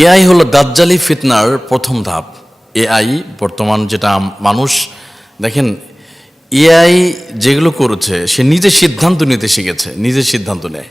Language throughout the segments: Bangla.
এআই হলো দাজ্জালি ফিতনার প্রথম ধাপ। এআই বর্তমান যেটা মানুষ, দেখেন, এআই যেগুলো করেছে, সে নিজে সিদ্ধান্ত নিতে শিখেছে, নিজে সিদ্ধান্ত নেয়।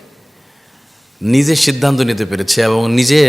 নিজে সিদ্ধান্ত নিতে পেরেছে এবং নিজে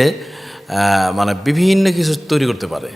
মানে বিভিন্ন কিছু তৈরি করতে পারে।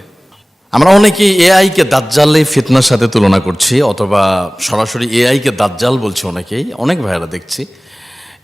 আমরা অনেকেই এআইকে দাজ্জালে ফিতনার সাথে তুলনা করছি, অথবা সরাসরি এআইকে দাজ্জাল বলছি অনেকেই, অনেক ভাইয়েরা দেখছি।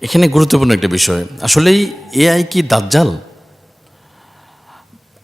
এখানে গুরুত্বপূর্ণ একটা বিষয়, আসলেই এআই কি দাজ্জাল?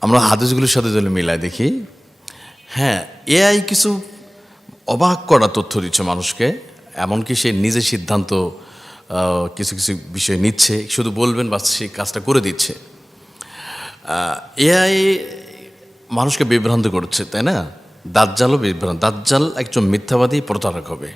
আমরা হাদিসগুলোর সাথে যদি মিলাই দেখি হ্যাঁ এআই কিছু অবাক করা তথ্য দিচ্ছে মানুষকে, এমনকি সে নিজে সিদ্ধান্ত কিছু কিছু বিষয় নিচ্ছে, শুধু বলবেন বা সে কাজটা করে দিচ্ছে। এআই মানুষকে বিভ্রান্ত করছে, তাই না? দাজ্জালও বিভ্রান্ত, দাজ্জাল একজন মিথ্যাবাদী প্রতারক হবে।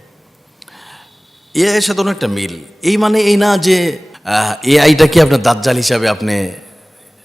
এআই এর সাথে অনেকটা মিল। এই মানে এই না যে এআইটাকে আপনার দাজ্জাল হিসাবে আপনি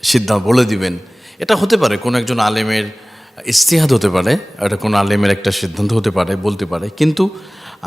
সিদ্ধান্ত বলে দিবেন এটা হতে পারে, কোনো একজন আলেমের ইস্তিহাদ হতে পারে, এটা কোনো আলেমের একটা সিদ্ধান্ত হতে পারে, বলতে পারে, কিন্তু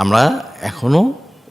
আমরা এখনও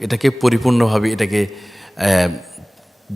এটাকে পরিপূর্ণভাবে এটাকে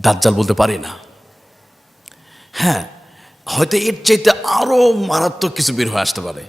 দাজ্জাল বলতে পারি না। হ্যাঁ হয়তো এর চাইতে আরও মারাত্মক কিছু বের হয়ে আসতে পারে।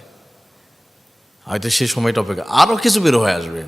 হয়তো সেই সময়টা অপেক্ষা আরও কিছু বের হয়ে আসবে।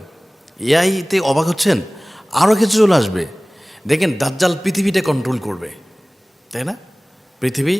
এআইতে অবাক হচ্ছেন? আরও কিছু চলে আসবে। দেখেন, দাজ্জাল পৃথিবীটা কন্ট্রোল করবে, তাই না? পৃথিবী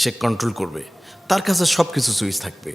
সে কন্ট্রোল করবে। তার কাছে সব কিছু সুইচ থাকবে।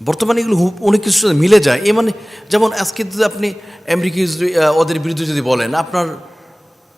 বর্তমানে এগুলো অনেক কিছু সাথে মিলে যায়। এ মানে যেমন আজকে যদি আপনি আমেরিকা ওদের বিরুদ্ধে যদি বলেন, আপনার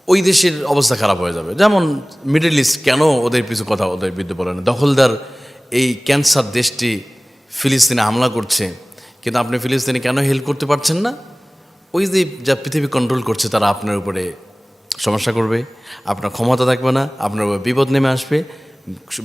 ওই দেশের অবস্থা খারাপ হয়ে যাবে। যেমন মিডল ইস্ট কেন ওদের কিছু কথা ওদের বিরুদ্ধে বলে না? দখলদার এই ক্যান্সার দেশটি ফিলিস্তিনে হামলা করছে, কিন্তু আপনি ফিলিস্তিনে কেন হেল্প করতে পারছেন না? ওই যে যা পৃথিবী কন্ট্রোল করছে, তারা আপনার উপরে সমস্যা করবে, আপনার ক্ষমতা থাকবে না, আপনার উপরে বিপদ নেমে আসবে,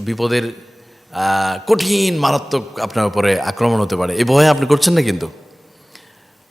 বিপদের কঠিন, মারাত্মক আপনার উপরে আক্রমণ হতে পারে। এই ভয়ে আপনি করছেন না কিন্তু।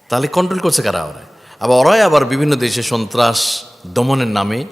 তাহলে কন্ট্রোল করছে কারা ওরা? আবার ওরাই আবার বিভিন্ন দেশে সন্ত্রাস দমনের নামে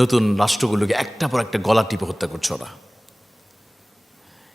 নতুন রাষ্ট্রগুলোকে একটা পর একটা গলা টিপে হত্যা করছে ওরা।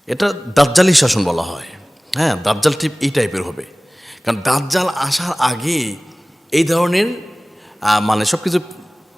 এটা দাজ্জালি শাসন বলা হয়। হ্যাঁ দাজ্জাল টিপ এই টাইপের হবে। কারণ দাজ্জাল আসার আগে এই ধরনের মানে সব কিছু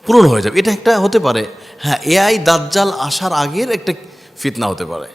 পূরণ হয়ে যাবে। এটা একটা হতে পারে। হ্যাঁ এআই দাজ্জাল আসার আগের একটা ফিতনা হতে পারে।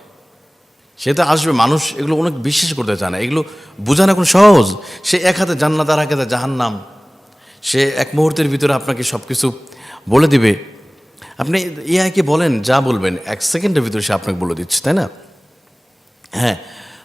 সেটা আসবে, মানুষ এগুলো অনেক বিশ্বাস করতে চায় না। এগুলো বোঝানো এখন সহজ। সে এক হাতে জান্নাত আর এক হাতে জাহান্নাম। সে এক মুহূর্তের ভিতরে আপনাকে সব কিছু বলে দিবে। আপনি এআইকে বলেন, যা বলবেন, এক সেকেন্ডের ভিতরে সে আপনাকে বলে দিচ্ছে, তাই না? হ্যাঁ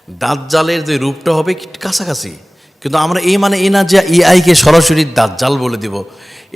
দাঁতজালের যে রূপটা হবে কাছাকাছি। কিন্তু আমরা এই মানে এই না যে এআইকে সরাসরি দাঁতজাল বলে দিব।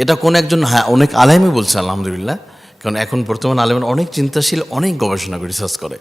এটা কোন একজন হ্যাঁ অনেক আলেমই বলছে, আলহামদুলিল্লাহ। কারণ এখন বর্তমান আলেমের অনেক চিন্তাশীল, অনেক গবেষণা করে রিসার্চ করে।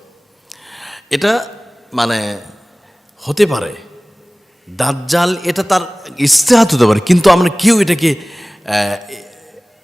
এটা মানে হতে পারে। দাজ্জাল এটা তার ইস্তেহাত হতে পারে, কিন্তু আমরা কেউ এটাকে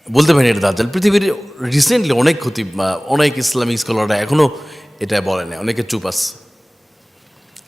বলতে পারি এটা দাজ্জাল। পৃথিবীর রিসেন্টলি অনেক ক্ষতি অনেক ইসলামিক স্কলাররা এখনও এটা বলে না, অনেকে চুপ আছে।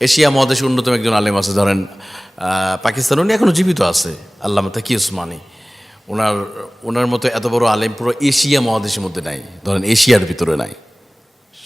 এশিয়া মহাদেশে অন্যতম একজন আলেম আছে, ধরেন পাকিস্তান, উনি এখনও জীবিত আছে, আল্লামা তাকি উসমানী। ওনার ওনার মতো এত বড় আলেম পুরো এশিয়া মহাদেশের মধ্যে নাই। ধরেন এশিয়ার ভিতরে নাই।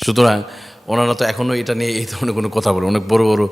সুতরাং ওনারা তো এখনও এটা নিয়ে এই ধরনের কোনো কথা বলে, অনেক বড় বড়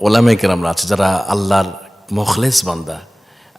ওলামে কেরামরা আছে যারা আল্লাহর মখলেস বান্দা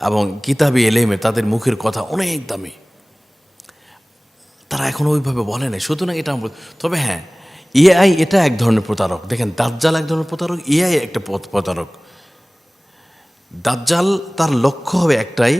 এবং কিতাবি এলেমে তাদের মুখের কথা অনেক দামি। তারা এখনও ওইভাবে বলে নাই। সুতরাং এটা তবে হ্যাঁ এআই এটা এক ধরনের প্রতারক। দেখেন, দাজ্জাল এক ধরনের প্রতারক, এআই একটা প্রতারক। দাজ্জাল তার লক্ষ্য হবে একটাই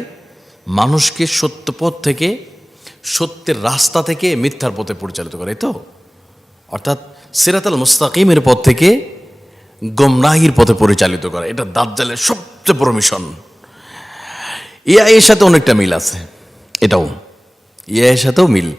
মানুষকে সত্য পথ থেকে, সত্যের রাস্তা থেকে মিথ্যার পথে পরিচালিত করে তো? অর্থাৎ সিরাতাল মুস্তাকিমের পথ থেকে গোমরাহির পথে পরিচালিত করা, এটা দাজ্জালের সবচেয়ে বড় মিশন। এআই এর সাথে অনেকটা মিল আছে, এটাও। এআই এর সাথেও মিল।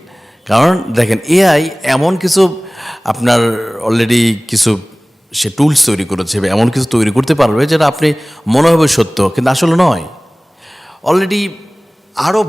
কারণ দেখেন, এআই এমন কিছু আপনার অলরেডি কিছু সে টুলস তৈরি করেছে এমন কিছু তৈরি করতে পারবে যেটা আপনি মনে হবে সত্য, কিন্তু আসলে নয়। অলরেডি আরও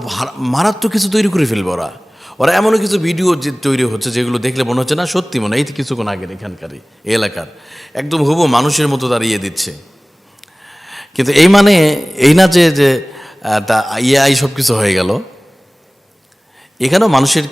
মারাত্মক কিছু তৈরি করে ফেলবে ওরা। ওরা এমনও কিছু ভিডিও যে তৈরি হচ্ছে, যেগুলো দেখলে মনে হচ্ছে, না, সত্যি মনে এই কিছুক্ষণ আগের এখানকারই এলাকার। একদম হুবু মানুষের মতো দাঁড়িয়ে দিচ্ছে। কিন্তু এই মানে এই না যে যে তা ইআই সব কিছু হয়ে গেল, এখানেও মানুষের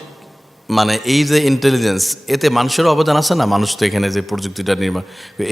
মানে এই যে ইন্টেলিজেন্স এতে মানুষেরও অবদান আছে না? মানুষ তো এখানে যে প্রযুক্তিটা নির্মাণ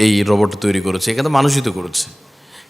এই রোবট তৈরি করেছে, এখানে মানুষই তো করেছে।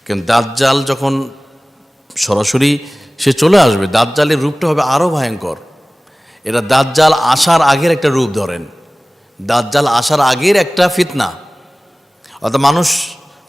কিন্তু দাঁতজাল যখন সরাসরি সে চলে আসবে দাঁতজালের রূপটা হবে আরও ভয়ঙ্কর। এটা দাজ্জাল আসার আগের একটা রূপ ধরেন। দাজ্জাল আসার আগের একটা ফিতনা। অর্থাৎ মানুষ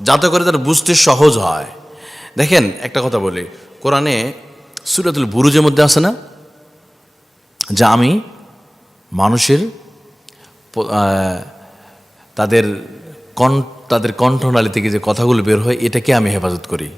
যাতে করে তার বুঝতে সহজ হয়। দেখেন, একটা কথা বলি, কোরআনে সুরাতুল বুরুজের মধ্যে আছে না? যা আমি মানুষের তাদের কন, তাদের কণ্ঠনালী থেকে যে কথাগুলো বের হয়, এটাকে আমি হেফাজত করি।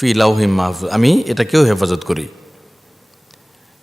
ফি লাউহিম মাহফুজ আমি এটাকেও হেফাজত করি।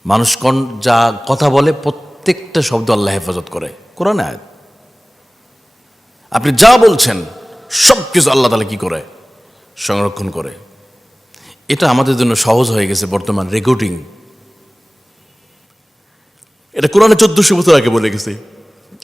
মানুষ কন যা কথা বলে, প্রত্যেকটা শব্দ আল্লাহ হেফাজত করে। কোরআন আয়াত। আপনি যা বলছেন, সব কিছু আল্লাহ তালা কি করে? সংরক্ষণ করে। এটা আমাদের জন্য সহজ হয়ে গেছে বর্তমান রেকর্ডিং। এটা কোরআনে চোদ্দশো বছর আগে বলে গেছে।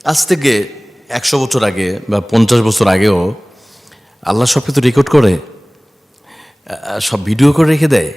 আজ থেকে একশো বছর আগে বা পঞ্চাশ বছর আগেও আল্লাহ সব কিছু রেকর্ড করে। সব ভিডিও করে রেখে দেয়,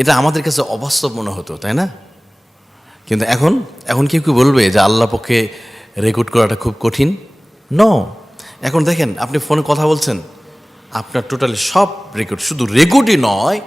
এটা আমাদের কাছে অবাস্তব মনে হতো, তাই না? কিন্তু এখন এখন কেউ কি বলবে যে আল্লাহ পক্ষে রেকর্ড করাটা খুব কঠিন। ন এখন দেখেন, আপনি ফোনে কথা বলছেন, আপনার টোটালি সব রেকর্ড শুধু রেকর্ডই নয়,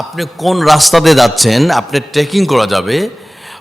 আপনি কোন রাস্তা দিয়ে যাচ্ছেন, আপনি ট্রেকিং করা যাবে,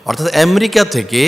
অর্থাৎ আমেরিকা থেকে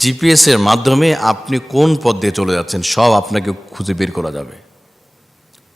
জিপিএসের মাধ্যমে আপনি কোন পথ দিয়ে চলে যাচ্ছেন, সব আপনাকে খুঁজে বের করা যাবে।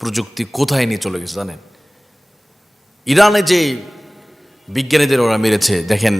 প্রযুক্তি কোথায় নিয়ে চলে গেছে জানেন? ইরানে যে বিজ্ঞানীদের ওরা মেরেছে, দেখেন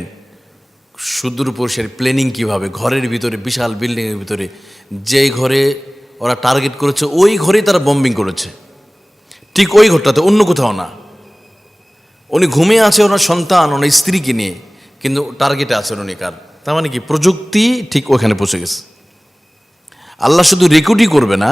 সুদূর পুরুষের প্ল্যানিং কীভাবে, ঘরের ভিতরে, বিশাল বিল্ডিংয়ের ভিতরে, যেই ঘরে ওরা টার্গেট করেছে, ওই ঘরেই তারা বম্বিং করেছে। ঠিক ওই ঘরটাতে, অন্য কোথাও না। উনি ঘুমিয়ে আছে ওনার সন্তান, ওনার স্ত্রীকে নিয়ে, কিন্তু টার্গেটে আছেন উনি কার? তার মানে কি, প্রযুক্তি ঠিক ওখানে পৌঁছে গেছে। আল্লাহ শুধু রেকর্ডই করবে না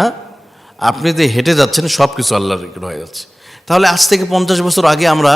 আপনি যে হেঁটে যাচ্ছেন সব কিছু আল্লাহর হয়ে যাচ্ছে। তাহলে আজ থেকে পঞ্চাশ বছর আগে আমরা,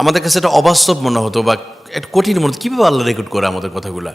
আমাদের কাছে এটা অবাস্তব মনে হতো বা একটা কঠিন মনে হতো, কীভাবে আল্লাহ রেকর্ড করে আমাদের কথাগুলা?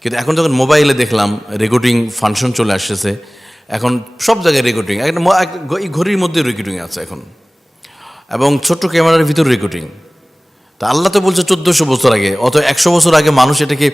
কিন্তু এখন যখন মোবাইলে দেখলাম রেকর্ডিং ফাংশন চলে আসতেছে, এখন সব জায়গায় রেকর্ডিং একটা ঘড়ির মধ্যে রেকর্ডিং আছে এখন। এবং ছোট্ট ক্যামেরার ভিতর রেকর্ডিং তা আল্লাহ তো বলছে চোদ্দোশো বছর আগে, অত একশো বছর আগে মানুষ এটাকে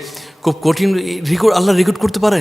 খুব কঠিন রেকর্ড আল্লাহ রেকর্ড করতে পারে।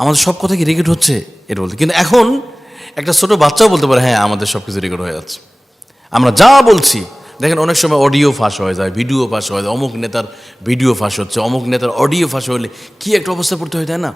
আমাদের সব কথা কি রেকর্ড হচ্ছে? এটা বলতে। কিন্তু এখন একটা ছোট বাচ্চাও বলতে পারে হ্যাঁ আমাদের সব কিছু রেকর্ড হয়ে যাচ্ছে। আমরা যা বলছি, দেখেন অনেক সময় অডিও ফাঁস হয়ে যায় ভিডিও ফাঁস হয়ে যায়, অমুক নেতার ভিডিও ফাঁস হচ্ছে, অমুক নেতার অডিও ফাঁস হলে কি একটা অবস্থা পড়তে হয়, তাই না?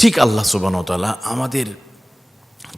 ঠিক আল্লাহ সুবানতালা আমাদের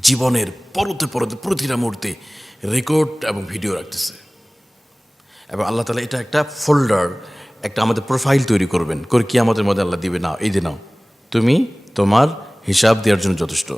জীবনের পরতে পরতে, প্রতিটা মুহূর্তে রেকর্ড এবং ভিডিও রাখতেছে। এবং আল্লাহ তালা এটা একটা ফোল্ডার একটা আমাদের প্রোফাইল তৈরি করবেন, করে কি আমাদের মধ্যে আল্লাহ দিবে না এই যে নাও, তুমি তোমার হিসাব দেওয়ার জন্য যথেষ্ট।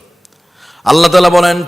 আল্লাহ তালা বলেন,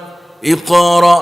ইকরা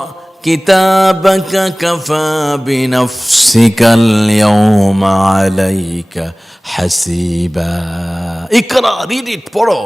কিতাবাকা কাফা বিনাফসিকাল ইয়াউমা আলাইকা হাসিবা। ইকরা রিড ইট পড়ো।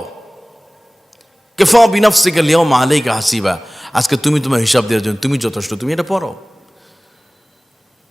কেফা বিনাফসিকা লিয়ম আলাইকা হাসিবা। আজকে তুমি তোমার হিসাব দেওয়ার জন্য তুমি যথেষ্ট, তুমি এটা পড়ো।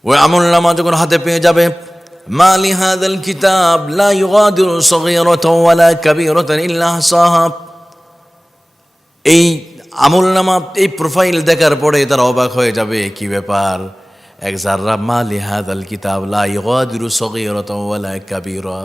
ওই আমল নামা যখন হাতে পেয়ে যাবে মালি হাদাল কিতাব, লা ইউগাদিরু সগীরাতাও ওয়ালা কাবীরাতান ইল্লা সাহাব এই আমল নামা এই প্রোফাইল দেখার পরে তারা অবাক হয়ে যাবে, কি ব্যাপার? এক জাররা মালি হাদাল কিতাব লা ইউগাদিরু সগীরাতাও ওয়ালা কাবীরা।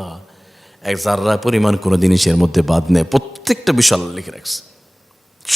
এক জাররা পরিমাণ কোনো জিনিসের মধ্যে বাদ নেই প্রত্যেকটা আল্লাহ লিখে রাখছে।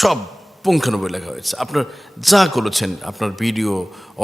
সব পুঙ্খানুপুঙ্খ লেখা হয়েছে। আপনার যা করেছেন, আপনার ভিডিও,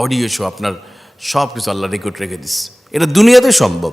অডিও শো আপনার সব কিছু আল্লাহ রেকর্ড রেখে দিস এটা দুনিয়াতে সম্ভব।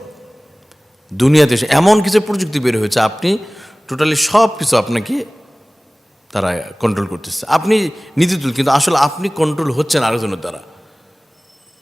দুনিয়াতে এমন কিছু প্রযুক্তি বের হয়েছে, আপনি টোটালি সব কিছু আপনাকে তারা কন্ট্রোল করতেছে। আপনি নীতি তুল, কিন্তু আসলে আপনি কন্ট্রোল হচ্ছেন আরেকজনের দ্বারা।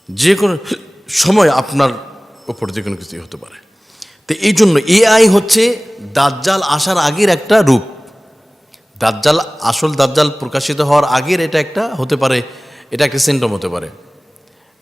যে কোনো সময় আপনার ওপর যে কোনো কিছুই হতে পারে। তো এই জন্য এআই হচ্ছে দাজ্জাল আসার আগের একটা রূপ। দাজ্জাল, আসল দাজ্জাল প্রকাশিত হওয়ার আগের এটা একটা হতে পারে, এটা একটা সিমটম হতে পারে।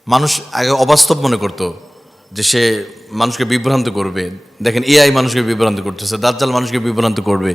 মানুষ আগে অবাস্তব মনে করতো যে সে মানুষকে বিভ্রান্ত করবে। দেখেন, এআই মানুষকে বিভ্রান্ত করতেছে, দাজ্জাল মানুষকে বিভ্রান্ত করবে,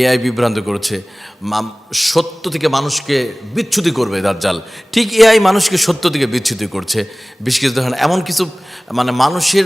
এআই বিভ্রান্ত করছে সত্য থেকে মানুষকে বিচ্ছুতি করবে দাজ্জাল। ঠিক এআই মানুষকে সত্য থেকে বিচ্ছুতি করছে। বিশেষ কিছু দেখেন এমন কিছু মানে মানুষের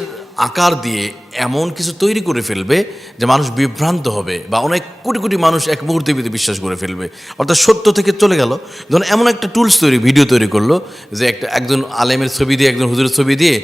আকার দিয়ে এমন কিছু তৈরি করে ফেলবে যে মানুষ বিভ্রান্ত হবে বা অনেক কোটি কোটি মানুষ এক মুহূর্তের ভিতরে বিশ্বাস করে ফেলবে। অর্থাৎ সত্য থেকে চলে গেল। ধরুন, এমন একটা টুলস তৈরি ভিডিও তৈরি করল যে একটা, একজন আলেমের ছবি দিয়ে, একজন হুজুরের ছবি দিয়ে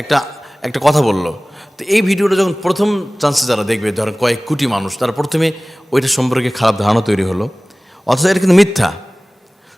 একটা একটা কথা বলল। তো এই ভিডিওটা যখন প্রথম চান্সে যারা দেখবে, ধরেন কয়েক কোটি মানুষ, তারা প্রথমে ওইটা সম্পর্কে খারাপ ধারণা তৈরি হলো। অথচ এটা কিন্তু মিথ্যা।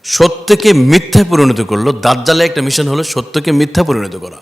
সত্যকে মিথ্যায় পরিণত করল দাজ্জালে একটা মিশন হলো সত্যকে মিথ্যা পরিণত করা।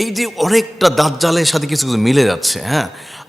এই যে অনেকটা দাজ্জালের সাথে কিছু কিছু মিলে যাচ্ছে হ্যাঁ?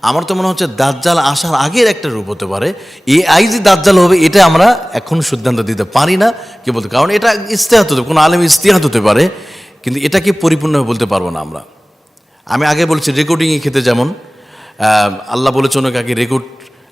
আমার তো মনে হচ্ছে দাজ্জাল আসার আগের একটা রূপ হতে পারে। এই আই যে দাজ্জাল হবে, এটা আমরা এখন সিদ্ধান্ত দিতে পারি না কি বলতে কারণ এটা ইস্তেহাত হতে কোনো আলেম ইস্তেহাত হতে পারে। কিন্তু এটাকে পরিপূর্ণভাবে বলতে পারব না আমরা। আমি আগে বলছি রেকর্ডিংয়ে খেতে যেমন আল্লাহ বলেছে অনেক আগে রেকর্ড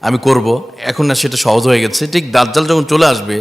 আমি করব। এখন না সেটা সহজ হয়ে গেছে। ঠিক দাজ্জাল যখন চলে আসবে,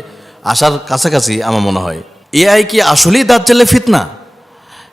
আসার কাছাকাছি আমার মনে হয় এআই কি আসলেই দাজ্জালের ফিতনা?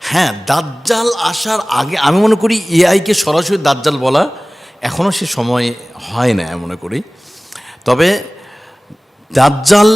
হ্যাঁ দাজ্জাল আসার আগে আমি মনে করি এআইকে সরাসরি দাজ্জাল বলা এখনও সে সময় হয় না মনে করি। তবে দাজ্জাল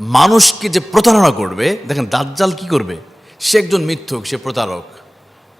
মানুষকে যে প্রতারণা করবে, দেখেন দাজ্জাল কি করবে? সে একজন মিথ্যুক, সে প্রতারক।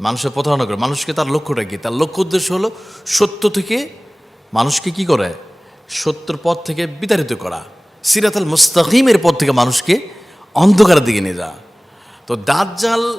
মানুষের প্রতারণা করে। মানুষকে তার লক্ষ্যটা কি তার লক্ষ্য উদ্দেশ্য হলো সত্য থেকে মানুষকে কি করে? সত্যর পথ থেকে বিতাড়িত করা। সিরাতাল মুস্তাকিমের পথ থেকে মানুষকে অন্ধকারের দিকে নিয়ে যাওয়া। তো দাজ্জাল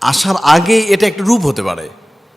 আসার আগে এটা একটা রূপ হতে পারে।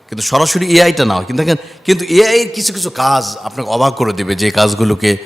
কিন্তু সরাসরি এআইটা না কিন্তু দেখেন, কিন্তু এআই কিছু কিছু কাজ আপনাকে অবাক করে দেবে যে কাজগুলোকে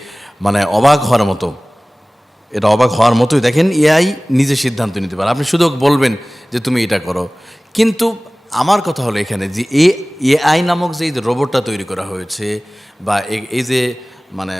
মানে অবাক হওয়ার মতো। এটা অবাক হওয়ার মতোই। দেখেন এআই নিজে সিদ্ধান্ত নিতে পারে। আপনি শুধু বলবেন যে, তুমি এটা করো। কিন্তু আমার কথা হলো এখানে যে, এ এআই নামক যে রোবটটা তৈরি করা হয়েছে বা এই যে মানে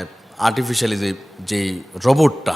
আর্টিফিশিয়ালি যে যেই রোবটটা,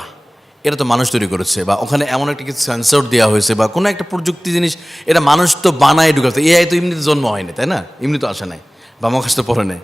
এটা তো মানুষ তৈরি করেছে বা ওখানে এমন একটা কিছু সেন্সর দেওয়া হয়েছে বা কোনো একটা প্রযুক্তি জিনিস, এটা মানুষ তো বানায় ঢুকাচ্ছে এআই তো এমনিতে জন্ম হয়নি, তাই না? এমনি তো আসে নাই বা মহাকাশ তো পড়ে নেই।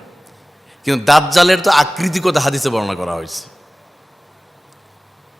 কিন্তু দাঁত জালের তো আকৃতিগত হাদিসে বর্ণনা করা হয়েছে।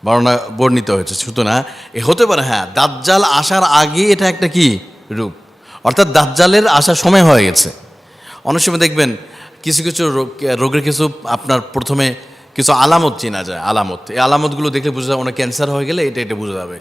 বর্ণনা বর্ণিত হয়েছে। সুতরাং এ হতে পারে হ্যাঁ দাজ্জাল আসার আগে এটা একটা কি? রূপ। অর্থাৎ দাজ্জালের আসার সময় হয়ে গেছে। অনেক সময় দেখবেন কিছু কিছু রোগ- রোগের কিছু আপনার প্রথমে কিছু আলামত চেনা যায়, আলামত। এই আলামতগুলো দেখলে বোঝা যায়, অনেক ক্যান্সার হয়ে গেলে এটা এটা বোঝা যাবে।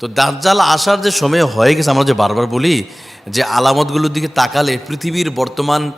তো দাজ্জাল আসার যে সময় হয়ে গেছে, আমরা যে বারবার বলি যে আলামতগুলোর দিকে তাকালে পৃথিবীর বর্তমান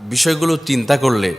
বিষয়গুলো চিন্তা করলে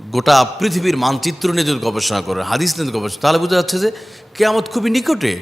গোটা পৃথিবীর মানচিত্র নিয়ে যদি গবেষণা করে, হাদিস নিয়ে গবেষণা তাহলে বোঝা যাচ্ছে যে কেয়ামত খুবই নিকটে।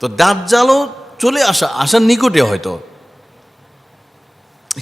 তো দাঁতজালও চলে আসা, আসার নিকটে হয়তো।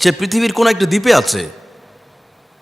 সে পৃথিবীর কোন একটা দ্বীপে আছে।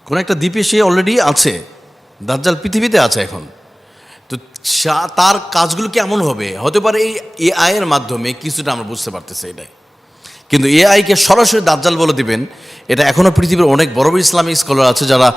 কোন একটা দ্বীপে সে অলরেডি আছে। দাজ্জাল পৃথিবীতে আছে এখন। তো তার কাজগুলো কেমন হবে? হতে পারে এই এআই এর মাধ্যমে কিছুটা আমরা বুঝতে পারতেছি এটাই। কিন্তু এআইকে সরাসরি দাজ্জাল বলে দিবেন এটা এখনও পৃথিবীর অনেক বড় বড় ইসলামিক স্কলার আছে যারা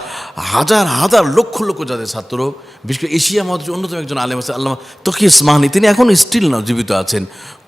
হাজার হাজার, লক্ষ লক্ষ যাদের ছাত্র, বিশেষ করে এশিয়া মহাদেশের অন্যতম একজন আলেম আছে আল্লাহ তকি ইসমাহানি তিনি এখন স্টিল না জীবিত আছেন।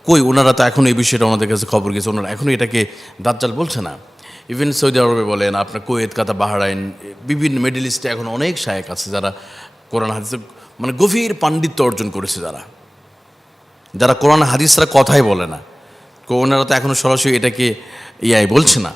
কই, ওনারা তো এখন এই বিষয়টা ওনাদের কাছে খবর গেছে, ওনারা এখনও এটাকে দাজ্জাল বলছে না। ইভেন সৌদি আরবে বলেন, আপনার কোয়েত কাতা বাহরাইন, বিভিন্ন মিডল ইস্টে এখন অনেক শায়েক আছে যারা কোরআন হাদিসে মানে গভীর পাণ্ডিত্য অর্জন করেছে যারা। যারা কোরআন, হাদিসরা কথাই বলে না। ওনারা তো এখনও সরাসরি এটাকে ইয়াই বলছে না।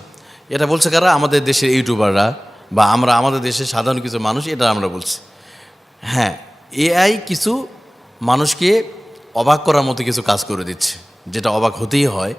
এটা বলছে কারা? আমাদের দেশের ইউটিউবাররা বা আমরা আমাদের দেশের সাধারণ কিছু মানুষ, এটা আমরা বলছি। হ্যাঁ এআই কিছু মানুষকে অবাক করার মতো কিছু কাজ করে দিচ্ছে, যেটা অবাক হতেই হয়।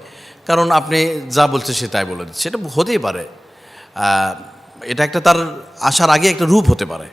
কারণ আপনি যা বলছে সে তাই বলে দিচ্ছে। এটা হতেই পারে। এটা একটা তার আসার আগে একটা রূপ হতে পারে।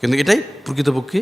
কিন্তু এটাই প্রকৃতপক্ষে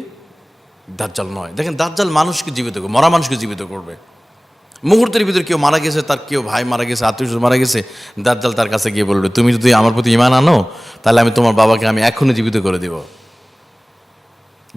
দাজ্জাল নয়। দেখেন, দাজ্জাল মানুষকে জীবিত করবে মরা মানুষকে জীবিত করবে। মুহূর্তের ভিতরে কেউ মারা গেছে, তার কেউ ভাই মারা গেছে, আত্মীয় মারা গেছে, দাজ্জাল তার কাছে গিয়ে বলবে তুমি যদি আমার প্রতি ইমান আনো, তাহলে আমি তোমার বাবাকে আমি এখনই জীবিত করে দিব।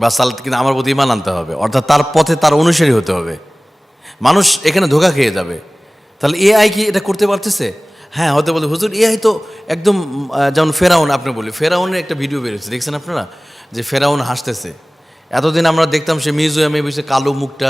বা তাহলে কিন্তু আমার প্রতি ইমান আনতে হবে। অর্থাৎ তার পথে তার অনুসারী হতে হবে। মানুষ এখানে ধোকা খেয়ে যাবে। তাহলে এআই কি এটা করতে পারতেছে? হ্যাঁ হতে বলে হুজুর, এআই তো একদম যেমন ফেরাউন, আপনি বলি, ফেরাউনের একটা ভিডিও বেরোচ্ছে দেখছেন আপনারা? যে ফেরাউন হাসতেছে। এতদিন আমরা দেখতাম সে মিউজিয়ামে বসে কালো মুখটা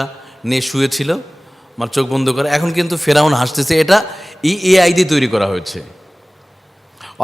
নিয়ে শুয়েছিল। আমার চোখ বন্ধ করে। এখন কিন্তু ফেরাউন হাসতেছে, এটা এই এআই দিয়ে তৈরি করা হয়েছে।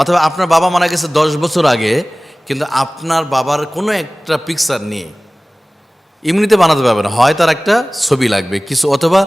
অথবা আপনার বাবা মারা গেছে দশ বছর আগে, কিন্তু আপনার বাবার কোনো একটা পিকচার নিয়ে এমনিতে বানাতে পারবে না। হয় তার একটা ছবি লাগবে, কিছু অথবা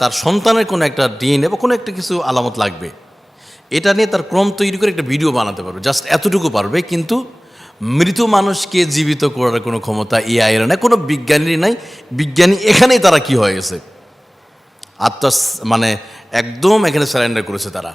তার সন্তানের কোনো একটা ডিএনএ বা কোনো একটা কিছু আলামত লাগবে। এটা নিয়ে তার ক্রম তৈরি করে একটা ভিডিও বানাতে পারবে। জাস্ট এতটুকু পারবে, কিন্তু মৃত মানুষকে জীবিত করার কোনো ক্ষমতা এআই এর নাই, কোনো বিজ্ঞানীর নাই। বিজ্ঞানী এখানেই তারা কি হয়ে গেছে? আত্মা মানে একদম এখানে স্যারেন্ডার করেছে তারা।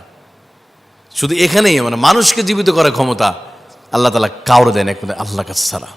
শুধু এখানেই মানে মানুষকে জীবিত করার ক্ষমতা আল্লাহ তালা কাউরে দেন একমাত্র আল্লাহ কাছে ছাড়া।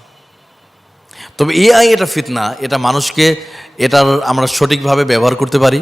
তবে এআই এটা ফিতনা, এটা মানুষকে, এটার আমরা সঠিকভাবে ব্যবহার করতে পারি।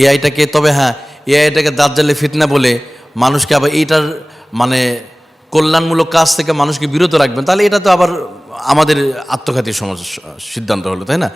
এআইটাকে তবে হ্যাঁ এআইটাকে দাজ্জালে ফিতনা বলে মানুষকে আবার এইটার মানে কল্যাণমূলক কাজ থেকে মানুষকে বিরত রাখবেন, তাহলে এটা তো আবার আমাদের আত্মঘাতী সমাজ সিদ্ধান্ত হলো, তাই না?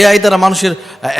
এআই দ্বারা মানুষের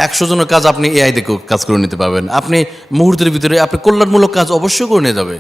একশো জনের কাজ আপনি এআই দিয়ে কাজ করে নিতে পারবেন। আপনি মুহূর্তের ভিতরে আপনি কল্যাণমূলক কাজ অবশ্যই করে নিয়ে যাবে।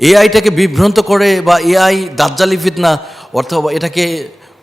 এআইটাকে বিভ্রান্ত করে বা এআই দাজ্জালি ফিতনা অর্থাৎ এটাকে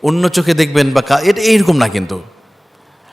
অন্য চোখে দেখবেন বা এটা এইরকম না কিন্তু।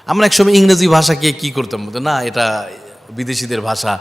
আমরা একসময় ইংরেজি ভাষাকে কি করতাম বলতো? না, এটা বিদেশিদের ভাষা।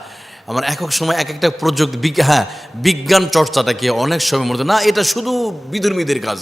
আমার একক সময় এক একটা প্রযুক্তি হ্যাঁ বিজ্ঞান চর্চাটাকে অনেক সময় মনে না, এটা শুধু বিধর্মীদের কাজ।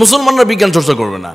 মুসলমানরা বিজ্ঞান চর্চা করবে না।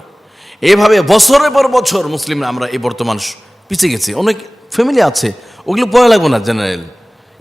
এভাবে বছরের পর বছর মুসলিমরা আমরা এই বর্তমান পিছিয়ে গেছি। অনেক ফ্যামিলি আছে, ওগুলো পড়া লাগবে না জেনারেল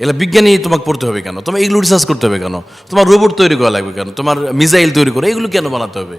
এগুলো বিজ্ঞানী তোমাকে পড়তে হবে কেন? তোমার এগুলো রিসার্চ করতে হবে কেন? তোমার রোবট তৈরি করা লাগবে কেন? তোমার মিসাইল তৈরি করে এগুলো কেন বানাতে হবে?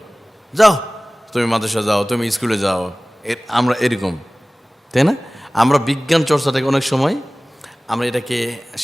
যাও, তুমি মাদ্রাসা যাও, তুমি স্কুলে যাও। আমরা এরকম, তাই না? আমরা বিজ্ঞান চর্চাটাকে অনেক সময় আমরা এটাকে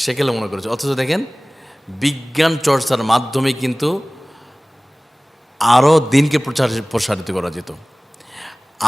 সেকেলে মনে করেছি। অথচ দেখেন, বিজ্ঞান চর্চার মাধ্যমে কিন্তু আরও দিনকে প্রচার প্রসারিত করা যেত।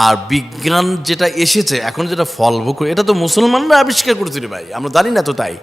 আর বিজ্ঞান যেটা এসেছে, এখন যেটা ফলভোগ এটা তো মুসলমানরা আবিষ্কার করেছে রে ভাই, আমরা জানি না তো তাই।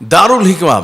দারুল হিকমা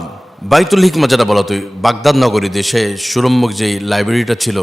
বাইতুল হিকমা যেটা বলা তুই বাগদাদ নগরী দেশে সুরম্মুখ যেই লাইব্রেরিটা ছিল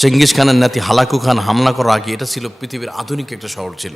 চেঙ্গিস খানের নাতি হালাকু খান হামলা করার আগে এটা ছিল পৃথিবীর আধুনিক একটা শহর ছিল।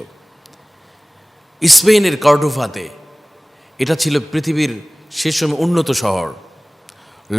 স্পেনের কর্ডোফাতে এটা ছিল পৃথিবীর সে সময় উন্নত শহর।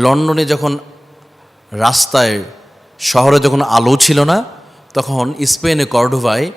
লন্ডনে যখন রাস্তায়, শহরে যখন আলো ছিল না, তখন স্পেনে কর্ডোভায়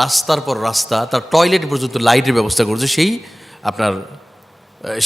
রাস্তার পর রাস্তা, তার টয়লেট পর্যন্ত লাইটের ব্যবস্থা করেছে সেই আপনার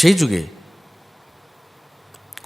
সেই যুগে।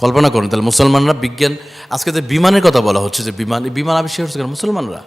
কল্পনা করুন, তাহলে মুসলমানরা বিজ্ঞান, আজকে যে বিমানের কথা বলা হচ্ছে, যে বিমান বিমান আবিষ্কার হচ্ছে মুসলমানরা?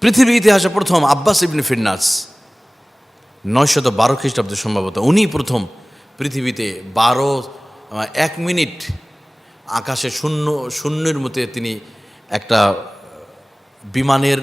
পৃথিবীর ইতিহাসে প্রথম আব্বাস ইবনে ফিরনাস, নয়শত বারো খ্রিস্টাব্দে সম্ভবত উনি প্রথম পৃথিবীতে বারো এক মিনিট আকাশে শূন্য, শূন্যের মতে তিনি একটা বিমানের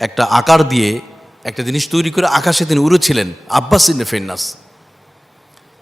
একটা আকার দিয়ে একটা জিনিস তৈরি করে আকাশে তিনি উড়েছিলেন, আব্বাস ইবনে ফিরনাস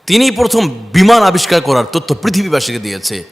তিনি প্রথম বিমান আবিষ্কার করার তথ্য পৃথিবীবাসীকে দিয়েছে।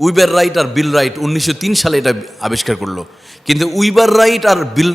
উইবার রাইট আর বিল রাইট উনিশশো তিন সালে এটা আবিষ্কার করল। কিন্তু উইবার রাইট আর বিল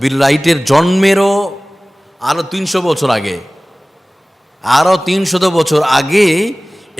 বিল রাইটের জন্মেরও আরও তিনশো বছর আগে আরও তিনশত বছর আগে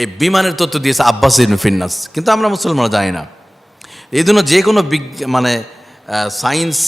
এই বিমানের তথ্য দিয়েছে আব্বাস ইবনে ফিন্নাস। কিন্তু আমরা মুসলমানরা জানি না। এই জন্য যে কোনো মানে সায়েন্স,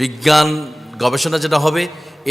বিজ্ঞান, গবেষণা যেটা হবে,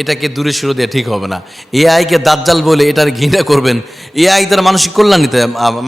এটাকে দূরে সরে দেওয়া ঠিক হবে না। এআইকে দাজ্জাল বলে এটার ঘৃণা করবেন। এআই দ্বারা মানসিক কল্যাণ নিতে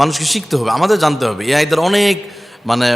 মানুষকে শিখতে হবে, আমাদের জানতে হবে। এআই দ্বারা অনেক মানে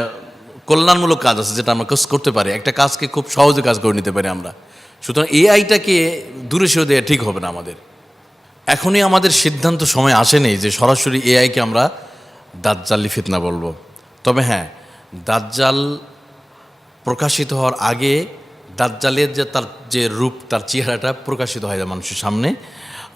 কল্যাণমূলক কাজ আছে যেটা আমরা কাজ করতে পারি। একটা কাজকে খুব সহজে কাজ করে নিতে পারি আমরা। সুতরাং এআইটাকে দূরে সরে দেওয়া ঠিক হবে না আমাদের। এখনই আমাদের সিদ্ধান্ত সময় আসেনি যে সরাসরি এআইকে আমরা দাজ্জালি ফিতনা বলব। তবে হ্যাঁ দাজ্জাল প্রকাশিত হওয়ার আগে দাজ্জালের যে তার যে রূপ, তার চেহারাটা প্রকাশিত হয় মানুষের সামনে।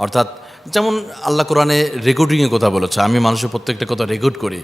অর্থাৎ যেমন আল্লাহ কোরআনে রেকর্ডিংয়ের কথা বলেছে, আমি মানুষের প্রত্যেকটা কথা রেকর্ড করি,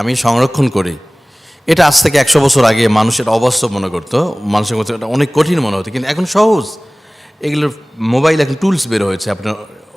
আমি সংরক্ষণ করি। এটা আজ থেকে একশো বছর আগে মানুষের অবাস্তব মনে করতো, মানুষের কাছে এটা অনেক কঠিন মনে হতো, কিন্তু এখন সহজ। এগুলোর মোবাইল এখন টুলস বের হয়েছে, আপনার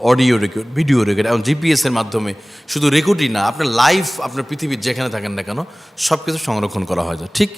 অডিও রেকর্ড ভিডিও রেকর্ড এবং জিপিএসের মাধ্যমে শুধু রেকর্ডই না, আপনার লাইফ আপনার পৃথিবীর যেখানে থাকেন না কেন সব কিছু সংরক্ষণ করা হয়। ঠিক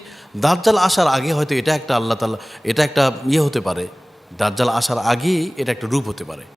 দাজ্জাল আসার আগে হয়তো এটা একটা আল্লাহ তাল্লাহ এটা একটা ইয়ে হতে পারে। দাজ্জাল আসার আগেই এটা একটা রূপ হতে পারে।